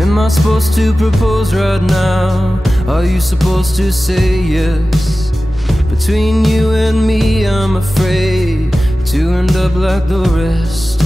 Am I supposed to propose right now? Are you supposed to say yes? Between you and me, I'm afraid to end up like the rest.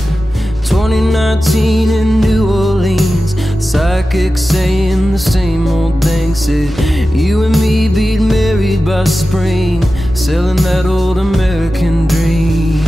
2019 in New Orleans, psychics saying the same old thing. Said you and me be married by spring, selling that old American dream.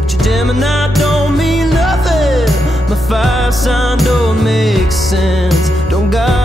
But your gemini don't mean nothing. My fire sign sense. Don't gotta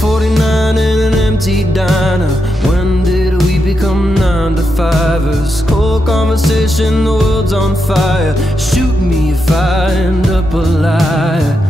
49 in an empty diner When did we become 9 to 5ers? Whole conversation, the world's on fire Shoot me if I end up alive.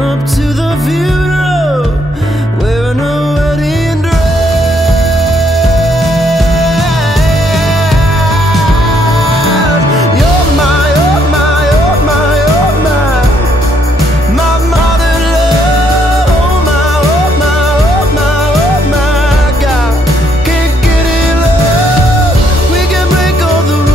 up to the view.